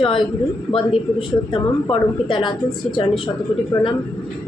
জয় গুরু বন্দে পুরুষোত্তমম, পরম পিতা রাতুল শ্রী চরণের শতকোটি প্রণাম।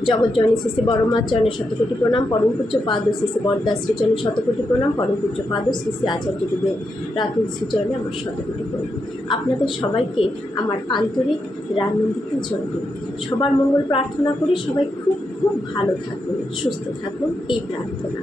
জগৎজননী শ্রী বড়মা চরণের শতকোটি প্রণাম। পরম পূজ্য পাদ শ্রী শ্রী বরদাস শ্রী শতকোটি প্রণাম। পরম পূজ্য পাদ শ্রী শ্রী আচার্য দেবের রাতুল শ্রী চরণে আমার শতকোটি প্রণাম। আপনাদের সবাইকে আমার আন্তরিক রানন্দিত জন্য সবার মঙ্গল প্রার্থনা করি সবাই খুব খুব ভালো থাকুন, সুস্থ থাকুন, এই প্রার্থনা।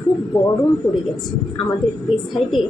খুব গরম পড়ে গেছে। আমাদের এই সাইডে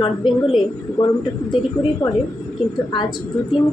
নর্থ বেঙ্গলে গরমটা খুব দেরি করেই পড়ে, কিন্তু আজ দু তিন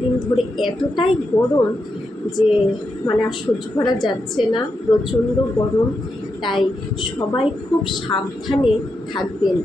দিন ধরে এতটাই গরম যে মানে আর সহ্য করা যাচ্ছে না, প্রচণ্ড গরম। তাই সবাই খুব সাবধানে থাকবেন।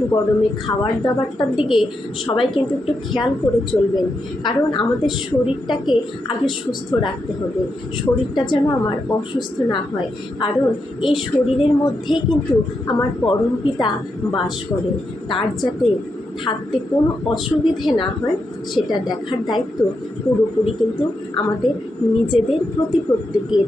গরমে খাবার দাবারটার দিকে সবাই কিন্তু একটু খেয়াল করে চলবেন। কারণ আমাদের শরীরটাকে আগে সুস্থ রাখতে হবে। শরীরটা যেন আমার অসুস্থ না হয়। কারণ এই শরীরের মধ্যেই কিন্তু আমার পরম পিতা বাস করে। তার যাতে থাকতে কোনো অসুবিধে না হয়, সেটা দেখার দায়িত্ব পুরোপুরি কিন্তু আমাদের নিজেদের প্রতি প্রত্যেকের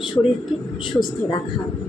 শরীরকে সুস্থ রাখা।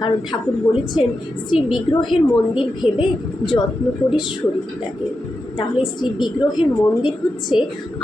কারণ ঠাকুর বলেছেন, শ্রী বিগ্রহের মন্দির ভেবে যত্ন করিস শরীরটাকে। তাহলে শ্রী বিগ্রহের মন্দির হচ্ছে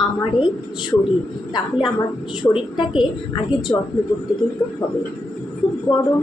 আমার এই শরীর। তাহলে আমার শরীরটাকে আগে যত্ন করতে কিন্তু হবে। খুব গরম,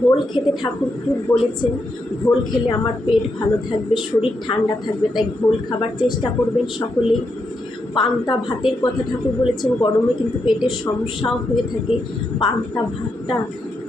ঘোল খেতে ঠাকুর খুব বলেছেন। ঘোল খেলে আমার পেট ভালো থাকবে, শরীর ঠান্ডা থাকবে, তাই ঘোল খাবার চেষ্টা করবেন সকলেই। পান্তা ভাতের কথা ঠাকুর বলেছেন, গরমে কিন্তু পেটের সমস্যাও হয়ে থাকে। পান্তা ভাতটা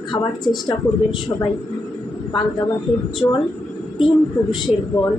খাওয়ার চেষ্টা করবেন সবাই। পান্তা ভাতের জল, তিন পুরুষের বল,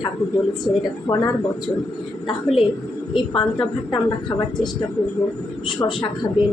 ঠাকুর বলেছেন এটা খনার বচন। তাহলে এই পান্তা ভাতটা আমরা খাবার চেষ্টা করব। শশা খাবেন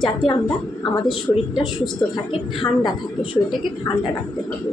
যাতে আমরা আমাদের শরীরটা সুস্থ থাকে, ঠান্ডা থাকে। শরীরটাকে ঠান্ডা রাখতে হবে।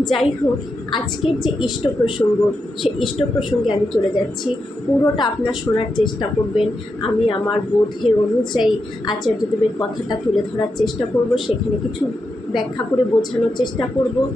যাই হোক, আজকের যে ইষ্ট প্রসঙ্গ, সে ইষ্ট প্রসঙ্গে আমি চলে যাচ্ছি। পুরোটা আপনার শোনার চেষ্টা করবেন। আমি আমার বোধের অনুযায়ী আচার্যদেবের কথাটা তুলে ধরার চেষ্টা করব। সেখানে কিছু ব্যাখ্যা করে বোঝানোর চেষ্টা করব।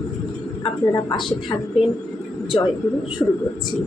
আপনারা পাশে থাকবেন। জয়গুরু শুরু করছি।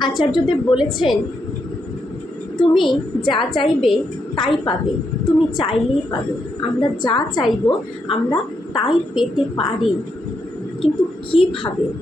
আচার্যদেব বলেছেন তুমি যা চাইবে তাই পাবে, তুমি চাইলেই পাবে। আমরা যা চাইব, আমরা তাই পেতে পারি। কিন্তু কীভাবে?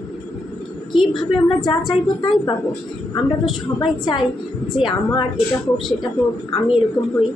কীভাবে আমরা যা চাইব তাই পাবো? আমরা তো সবাই চাই যে আমার এটা হোক, সেটা হোক, আমি এরকম হই।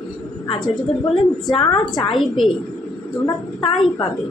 আচার্যদেব বললেন, যা চাইবে তোমরা তাই পাবে।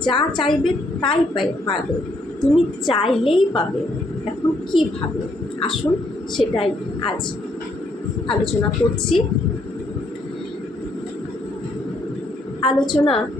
যা চাইবে তাই পাবে। তুমি চাইলেই পাবে। এখন কীভাবে? আসুন, সেটাই আজ আলোচনা করছি। আলোচনা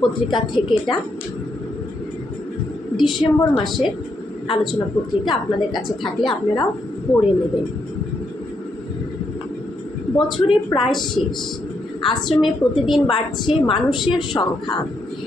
পত্রিকা থেকে এটা। ডিসেম্বর মাসের আলোচনা পত্রিকা আপনাদের কাছে থাকলে আপনারাও পড়ে নেবেন। বছরে প্রায় শেষ। আশ্রমে প্রতিদিন বাড়ছে মানুষের সংখ্যা।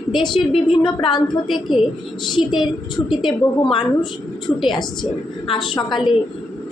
দেশের বিভিন্ন প্রান্ত থেকে শীতের ছুটিতে বহু মানুষ ছুটে আসছেন। আর সকালে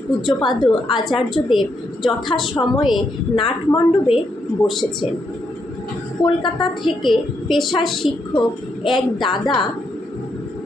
পূজ্যপাদ আচার্যদেব যথাসময়ে নাটমণ্ডপে বসেছেন। কলকাতা থেকে পেশায় শিক্ষক এক দাদা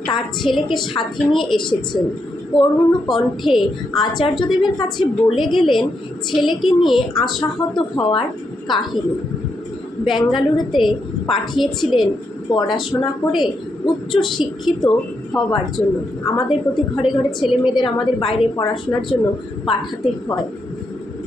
তার ছেলেকে সাথে নিয়ে এসেছেন। করুণ কণ্ঠে আচার্যদেবের কাছে বলে গেলেন, ছেলেকে নিয়ে আশাহত হওয়ার কাহিনী। বেঙ্গালুরুতে পাঠিয়েছিলেন পড়াশোনা করে উচ্চ শিক্ষিত হওয়ার জন্য। আমাদের প্রতি ঘরে ঘরে ছেলে মেয়েদের আমাদের বাইরে পড়াশোনার জন্য পাঠাতে হয়।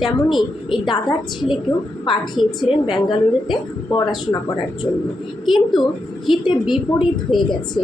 তেমনি এই দাদার ছেলেকেও পাঠিয়েছিলেন বেঙ্গালুরুতে পড়াশোনা করার জন্য। কিন্তু হিতে বিপরীত হয়ে গেছে।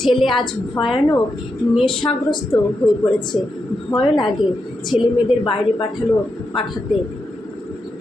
ছেলে আজ ভয়ানক, নেশাগ্রস্ত হয়ে পড়েছে। ভয় লাগে ছেলে মেয়েদের বাইরে পাঠানো, পাঠাতে।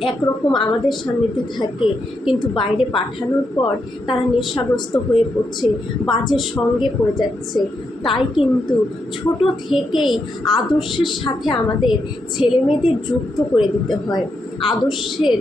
একরকম আমাদের সান্নিধ্যে থাকে, কিন্তু বাইরে পাঠানোর পর তারা নেশাগ্রস্ত হয়ে পড়ছে, বাজে সঙ্গে পড়ে যাচ্ছে। তাই কিন্তু ছোট থেকেই আদর্শের সাথে আমাদের ছেলেমেয়েদের যুক্ত করে দিতে হয়। আদর্শের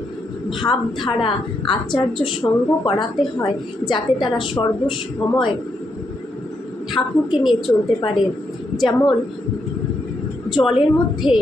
ভাবধারা আচার্য সঙ্গ করাতে হয়, যাতে তারা সর্বসময় ঠাকুরকে নিয়ে চলতে পারে। যেমন জলের মধ্যে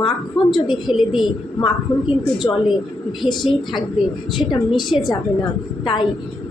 মাখন যদি ফেলে দিই, মাখন কিন্তু জলে ভেসেই থাকবে, সেটা মিশে যাবে না। তাই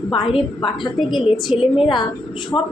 বাইরে পাঠাতে গেলে ছেলেমেয়েরা সব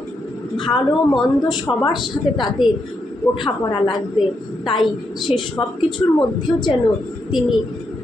ভালো মন্দ সবার সাথে তাদের ওঠাপড়া লাগবে। তাই সে সব কিছুর মধ্যেও যেন তিনি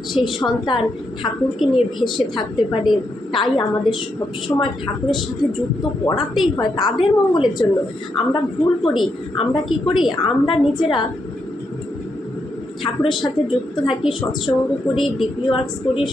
সেই সন্তান ঠাকুরকে নিয়ে ভেসে থাকতে পারে। তাই আমাদের সবসময় ঠাকুরের সাথে যুক্ত করাতেই হয় তাদের মঙ্গলের জন্য। আমরা ভুল করি, আমরা কি করি? আমরা নিজেরা ঠাকুরের সাথে যুক্ত থাকি, সৎসঙ্গ করি ডিপি ওয়ার্কস করি,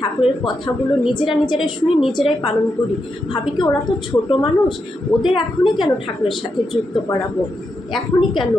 ঠাকুরের কথাগুলো নিজেরা নিজেরাই শুনি, নিজেরাই পালন করি। ভাবি কি ওরা তো ছোট মানুষ, ওদের এখনই কেন ঠাকুরের সাথে যুক্ত করাবো? এখনই কেন?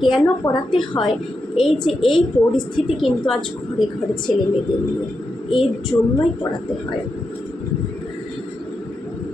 কেন করাতে হয়? এই যে এই পরিস্থিতি কিন্তু আজ ঘরে ঘরে ছেলে মেয়েদের নিয়ে। এর জন্যই করাতে হয়।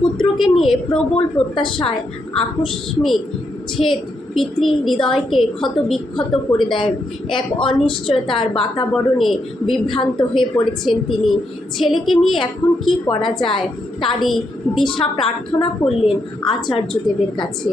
পুত্রকে নিয়ে প্রবল প্রত্যাশায়, আকস্মিক ছেদ পিতৃ হৃদয়কে ক্ষত বিক্ষত করে দেয় এক অনিশ্চয়তার বাতাবরণে বিভ্রান্ত হয়ে পড়েছেন তিনি। ছেলেকে নিয়ে এখন কি করা যায়? তারই দিশা প্রার্থনা করলেন আচার্যদেবের কাছে।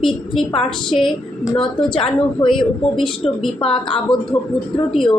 পিতৃপার্শ্বে নতজানু হয়ে উপবিষ্ট বিপাক আবদ্ধ পুত্রটিও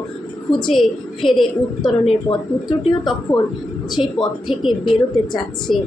খুঁজে ফেরে উত্তরণের পথ। পুত্রটিও তখন সেই পথ থেকে বেরোতে চাচ্ছে।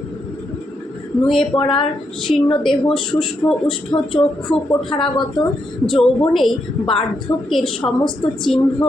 নুয়ে পড়ার শীর্ণ দেহ শুষ্ক, উষ্ঠ চক্ষু কোঠারাগত। যৌবনেই বার্ধক্যের সমস্ত চিহ্ন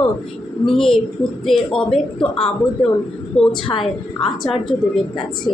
নিয়ে পুত্রের অব্যক্ত আবেদন পৌঁছায় আচার্যদেবের কাছে।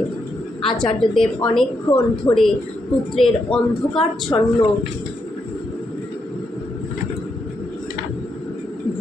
আচার্যদেব অনেকক্ষণ ধরে পুত্রের অন্ধকারচ্ছন্ন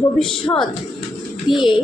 ভবিষ্যৎ দিয়ে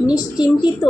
নিশ্চিন্তিত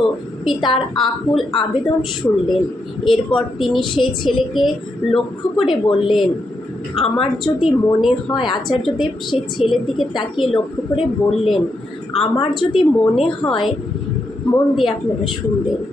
পিতার আকুল আবেদন শুনলেন। এরপর তিনি সেই ছেলেকে লক্ষ্য করে বললেন, আমার যদি মনে হয়, আচার্যদেব সেই ছেলের দিকে তাকিয়ে লক্ষ্য করে বললেন, আমার যদি মনে হয়, মন দিয়ে আপনারা শুনবেন।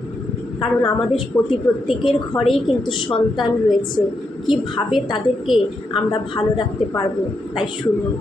কারণ আমাদের প্রতি প্রত্যেকের ঘরেই কিন্তু সন্তান রয়েছে। কীভাবে তাদেরকে আমরা ভালো রাখতে পারব, তাই শুনুন।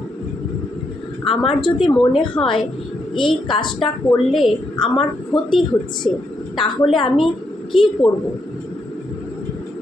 আমার যদি মনে হয় এই কাজটা করলে আমার ক্ষতি হচ্ছে, তাহলে আমি কি করব?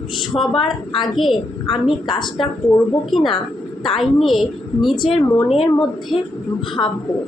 সবার আগে আমি কাজটা করব কি না, তাই নিয়ে নিজের মনের মধ্যে ভাববো।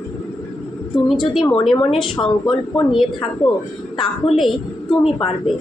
তুমি যদি মনে মনে সংকল্প নিয়ে থাকো, তাহলেই তুমি পারবে।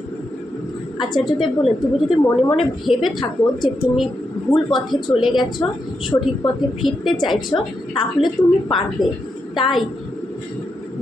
আচার্যদেব বলেন তুমি যদি মনে মনে ভেবে থাকো যে তুমি ভুল পথে চলে গেছো, সঠিক পথে ফিরতে চাইছো, তাহলে তুমি পারবে। তাই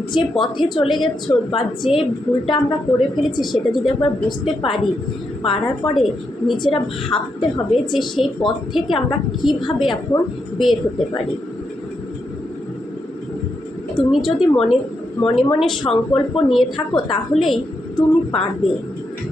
যে পথে চলে গেছো বা যে ভুলটা আমরা করে ফেলেছি সেটা যদি একবার বুঝতে পারি, পারার পরে নিজেরা ভাবতে হবে যে সেই পথ থেকে আমরা কীভাবে এখন বের হতে পারি। তুমি যদি মনে মনে মনে সংকল্প নিয়ে থাকো তাহলেই তুমি পারবে।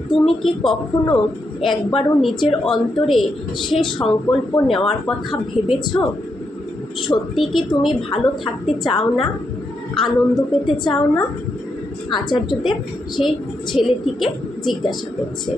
তুমি কি কখনো একবারও নিজের অন্তরে সেই সংকল্প নেওয়ার কথা ভেবেছ? সত্যি কি তুমি ভালো থাকতে চাও না? আনন্দ পেতে চাও না? আচার্যদেব সেই ছেলেটিকে জিজ্ঞাসা করছে।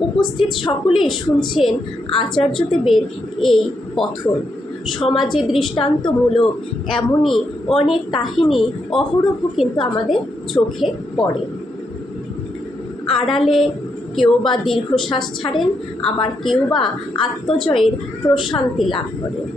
উপস্থিত সকলেই শুনছেন আচার্যদেবের এই কথন। সমাজে দৃষ্টান্তমূলক এমনই অনেক কাহিনী অহরহ কিন্তু আমাদের চোখে পড়ে। আড়ালে কেউ বা দীর্ঘশ্বাস ছাড়েন, আবার কেউ বা আত্মজয়ের প্রশান্তি লাভ করেন।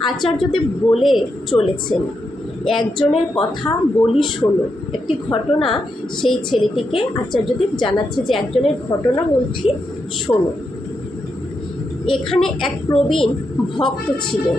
আচার্যদেব বলে চলেছেন একজনের কথা বলি শোনো। একটি ঘটনা সেই ছেলেটিকে আচার্যদেব জানাচ্ছে যে একজনের ঘটনা বলছি শোনো। এখানে এক প্রবীণ ভক্ত ছিলেন।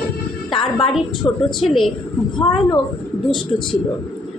তার বাড়ির ছোট ছেলে ভয়ানক দুষ্টু ছিল।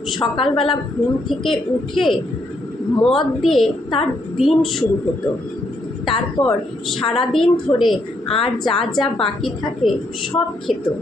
সকালবেলা ঘুম থেকে উঠে মদ দিয়ে তার দিন শুরু হতো। তারপর সারাদিন ধরে আর যা যা বাকি থাকে সব খেত।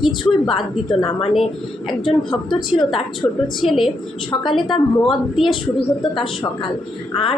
কিছুই বাদ দিত না। মানে একজন ভক্ত ছিল, তার ছোট ছেলে, সকালে তার মদ দিয়ে শুরু হতো তার সকাল। আর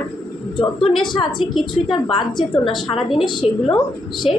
যত নেশা আছে, কিছুই তার বাদ যেত না, সারাদিনে সেগুলো সে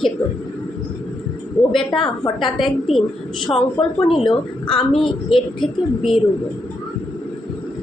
খেত। ও বেটা হঠাৎ একদিন সংকল্প নিল, আমি এর থেকে বেরোবো।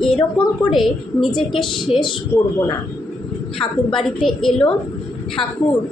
এরকম করে নিজেকে শেষ করব না। ঠাকুর বাড়িতে এলো, ঠাকুর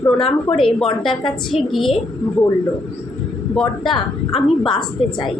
প্রণাম করে বর্দার কাছে গিয়ে বলল, বর্দা, আমি বাঁচতে চাই।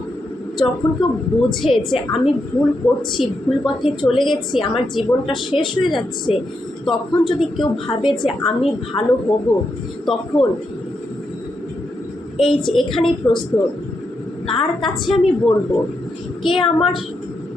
যখন কেউ বোঝে যে আমি ভুল করছি, ভুল পথে চলে গেছি, আমার জীবনটা শেষ হয়ে যাচ্ছে, তখন যদি কেউ ভাবে যে আমি ভালো হব, তখন এই যে এখানেই প্রশ্ন, কার কাছে আমি বলব? কে আমার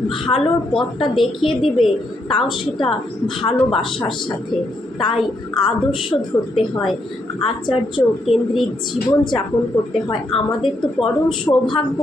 ভালোর পথটা দেখিয়ে দিবে, তাও সেটা ভালোবাসার সাথে। তাই আদর্শ ধরতে হয়, আচার্য কেন্দ্রিক জীবন যাপন করতে হয়। আমাদের তো পরম সৌভাগ্য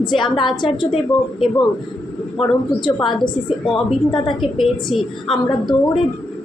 যে আমরা আচার্যদেব এবং পরম পূজ্য পাদশিশি অবিন দাদাকে পেয়েছি। আমরা দৌড়ে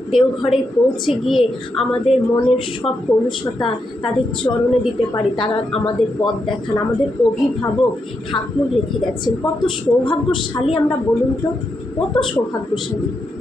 দেওঘরে পৌঁছে গিয়ে আমাদের মনের সব কলুষতা তাদের চরণে দিতে পারি। তারা আমাদের পথ দেখান। আমাদের অভিভাবক ঠাকুর রেখে গেছেন। কত সৌভাগ্যশালী আমরা বলুন তো? কত সৌভাগ্যশালী।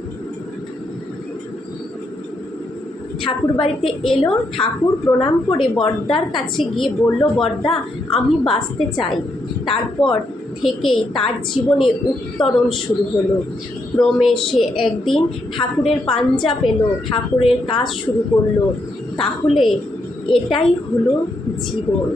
ঠাকুর বাড়িতে এলো, ঠাকুর প্রণাম করে বর্দার কাছে গিয়ে বলল, বর্দা, আমি বাঁচতে চাই। তারপর থেকেই তার জীবনে উত্তরণ শুরু হলো। ক্রমে সে একদিন ঠাকুরের পাঞ্জা পেল, ঠাকুরের কাজ শুরু করল। তাহলে এটাই হলো জীবন।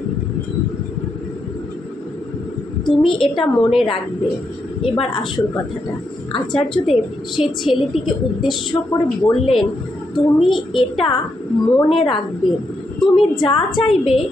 তুমি এটা মনে রাখবে। এবার আসল কথাটা। আচার্যদেব সে ছেলেটিকে উদ্দেশ্য করে বললেন তুমি এটা মনে রাখবে। তুমি যা চাইবে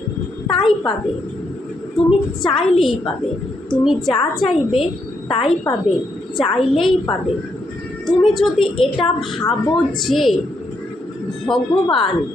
তাই পাবে। তুমি চাইলেই পাবে। তুমি যা চাইবে তাই পাবে, চাইলেই পাবে। তুমি যদি এটা ভাবো যে ভগবান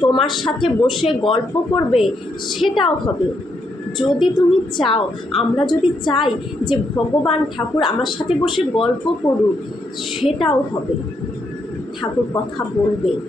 তোমার সাথে বসে গল্প করবে, সেটাও হবে। যদি তুমি চাও, আমরা যদি চাই যে ভগবান ঠাকুর আমার সাথে বসে গল্প করুক, সেটাও হবে। ঠাকুর কথা বলবে।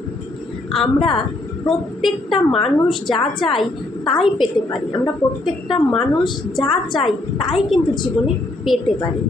আমরা প্রত্যেকটা মানুষ যা চাই তাই পেতে পারি। আমরা প্রত্যেকটা মানুষ যা চাই তাই কিন্তু জীবনে পেতে পারি।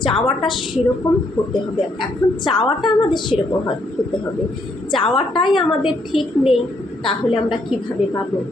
চাওয়াটা সেরকম হতে হবে। এখন চাওয়াটা আমাদের সেরকম হতে হবে। চাওয়াটাই আমাদের ঠিক নেই, তাহলে আমরা কীভাবে পাব?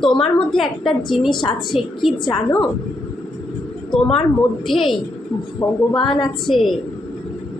তোমার মধ্যে একটা জিনিস আছে, কি জানো? তোমার মধ্যেই ভগবান আছে।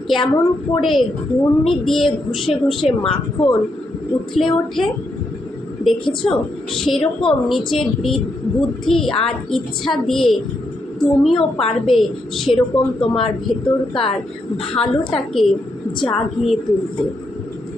কেমন করে ঘূর্ণি দিয়ে ঘষে ঘষে মাখন উথলে ওঠে? দেখেছ? সেরকম নিজের বুদ্ধি আর ইচ্ছা দিয়ে তুমিও পারবে সেরকম তোমার ভেতরকার ভালোটাকে জাগিয়ে তুলতে।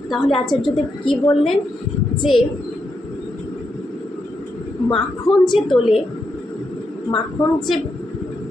তাহলে আচার্যদেব কি বললেন? যে মাখন যে তোলে, মাখন যে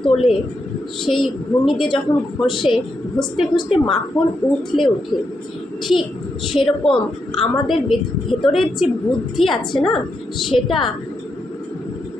তোলে সেই দিয়ে যখন ঘষে, ঘষতে ঘষতে মাখন উথলে ওঠে। ঠিক সেরকম আমাদের ভেতরের যে বুদ্ধি আছে না, সেটা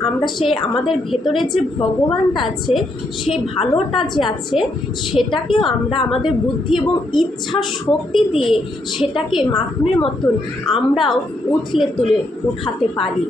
আমরা সে, আমাদের ভেতরে যে ভগবানটা আছে সেই ভালোটা যে আছে, সেটাকেও আমরা আমাদের বুদ্ধি এবং ইচ্ছা শক্তি দিয়ে সেটাকে মাখনের মতন আমরাও উথলে তুলে উঠাতে পারি।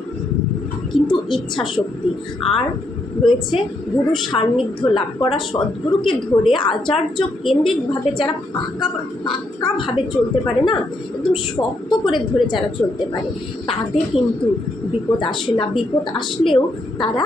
কিন্তু ইচ্ছা শক্তি, আর রয়েছে। গুরু সান্নিধ্য লাভ করা সদ্গুরুকে ধরে আচার্য কেন্দ্রিকভাবে যারা পাকা পাক্কাভাবে চলতে পারে না, একদম শক্ত করে ধরে যারা চলতে পারে, তাদের কিন্তু বিপদ আসে না। বিপদ আসলেও তারা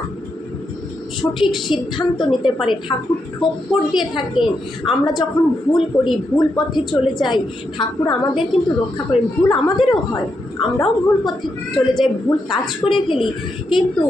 সঠিক সিদ্ধান্ত নিতে পারে। ঠাকুর ঠোক্কর দিয়ে থাকেন। আমরা যখন ভুল করি, ভুল পথে চলে যাই, ঠাকুর আমাদের কিন্তু রক্ষা করেন। ভুল আমাদেরও হয়। আমরাও ভুল পথে চলে যাই, ভুল কাজ করে ফেলি। কিন্তু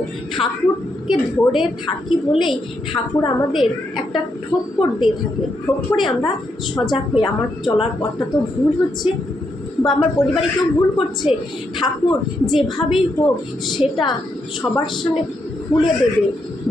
ঠাকুরকে ধরে থাকি বলেই ঠাকুর আমাদের একটা ঠোক্কর দিয়ে থাকে। ঠোক্করে আমরা সজাগ হই, আমার চলার পথটা তো ভুল হচ্ছে বা আমার পরিবারে কেউ ভুল করছে। ঠাকুর যেভাবেই হোক সেটা সবার সামনে খুলে দেবে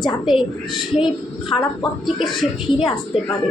যাতে সেই খারাপ পথ থেকে সে ফিরে আসতে পারে।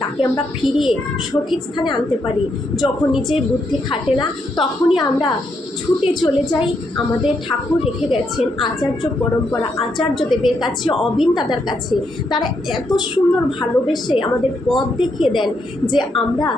তাকে আমরা ফিরিয়ে সঠিক স্থানে আনতে পারি। যখন নিজের বুদ্ধি খাটে না, তখনই আমরা ছুটে চলে যাই। আমাদের ঠাকুর রেখে গেছেন আচার্য পরম্পরা, আচার্য দেবের কাছে, অবিন দাদার কাছে। তারা এত সুন্দর ভালোবেসে আমাদের পথ দেখিয়ে দেন যে আমরা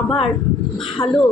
আবার ভালো,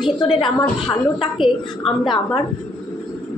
ভেতরের আমার ভালোটাকে আমরা আবার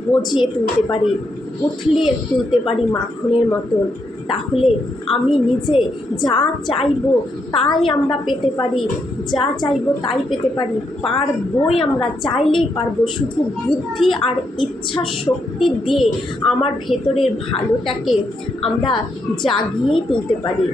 বজিয়ে তুলতে পারি। উথলিয়ে তুলতে পারি মাখনের মতন। তাহলে আমি নিজে যা চাইব তাই আমরা পেতে পারি, যা চাইব তাই পেতে পারি। পারবই আমরা, চাইলেই পারব। শুধু বুদ্ধি আর ইচ্ছা শক্তি দিয়ে আমার ভেতরের ভালোটাকে আমরা জাগিয়েই তুলতে পারি।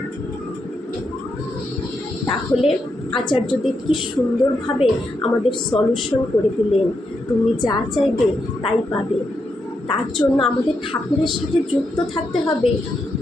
তাহলে আচার্যদেব কি সুন্দরভাবে আমাদের সলিউশন করে দিলেন। তুমি যা চাইবে তাই পাবে। তার জন্য আমাদের ঠাকুরের সাথে যুক্ত থাকতে হবে।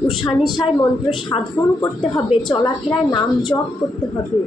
উষানিশায় মন্ত্র সাধন করতে হবে, চলাফেরায় নাম জপ করতে হবে।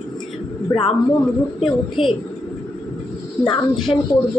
ব্রাহ্ম মুহূর্তে উঠে নাম ধ্যান করব,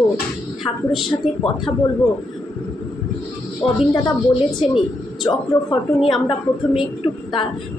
ঠাকুরের সাথে কথা বলব। অবিন দাদা বলেছেনই চক্রফট নিয়ে আমরা প্রথমে একটু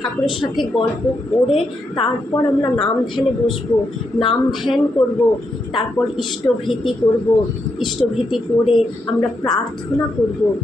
ঠাকুরের সাথে গল্প করে তারপর আমরা নাম ধ্যানে বসবো। নাম ধ্যান করব, তারপর ইষ্টভীতি করব। ইষ্টভীতি করে আমরা প্রার্থনা করব।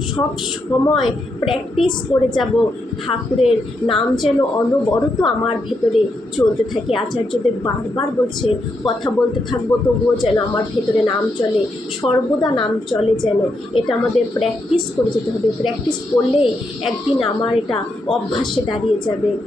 সব সময় প্র্যাকটিস করে যাব। ঠাকুরের নাম যেন অনবরত আমার ভেতরে চলতে থাকে। আচার্যদেব বারবার বলছেন, কথা বলতে থাকব তবুও যেন আমার ভেতরে নাম চলে, সর্বদা নাম চলে যেন। এটা আমাদের প্র্যাকটিস করে যেতে হবে। প্র্যাকটিস করলে একদিন আমার এটা অভ্যাসে দাঁড়িয়ে যাবে।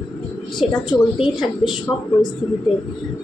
সেটা চলতেই থাকবে সব পরিস্থিতিতে।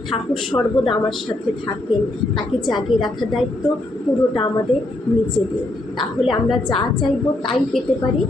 ঠাকুর সর্বদা আমার সাথে থাকেন। তাকে জাগিয়ে রাখার দায়িত্ব পুরোটা আমাদের নিজেদের তাহলে আমরা যা চাইব তাই পেতে পারি।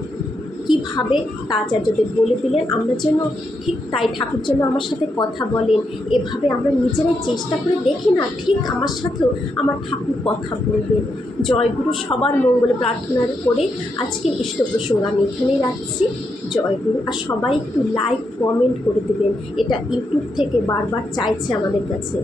কীভাবে তা আচার্যদেব বলে দিলেন, আমরা যেন ঠিক তাই ঠাকুর যেন আমার সাথে কথা বলেন। এভাবে আমরা নিজেরাই চেষ্টা করে দেখি না, ঠিক আমার সাথেও আমার ঠাকুর কথা বলবেন। জয়গুরু সবার মঙ্গলে প্রার্থনা করে আজকের ইষ্ট প্রসঙ্গ আমি এখানেই রাখছি। জয়গুরু আর সবাই একটু লাইক কমেন্ট করে দেবেন। এটা ইউটিউব থেকে বারবার চাইছে আমাদের কাছে।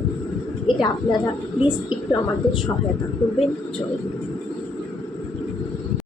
এটা আপনারা প্লিজ একটু আমাদের সহায়তা করবেন। জয়গুরু